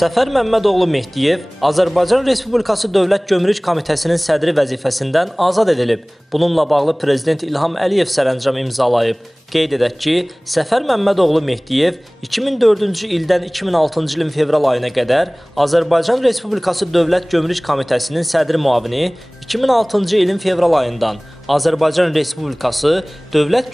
Səfər Məmmədoğlu Mehdiyev Azərbaycan Respublikası Dövlət Gömrük Komitəsinin sədri vəzifəsindən azad edilib. Bununla bağlı Prezident İlham Əliyev sərəncam imzalayıb. Qeyd edək ki, Səfər Məmmədoğlu Mehdiyev 2004-cü ildən 2006-cı ilin fevral ayına qədər Azərbaycan Respublikası Dövlət Gömrük Komitəsinin sədri müavini, 2006-cı ilin fevral ayından Azərbaycan Respublikası Dövlət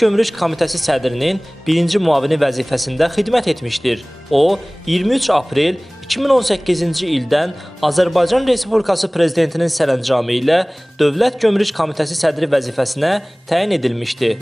Gömrük Komitəsi sədrinin birinci müavini vəzifəsində xidmət etmişdir. O, 23 aprel 2018-ci ildən Azərbaycan Respublikası prezidentinin sərəncamı ilə Dövlət Gömrük Komitəsi sədri vəzifəsinə təyin edilmişdi.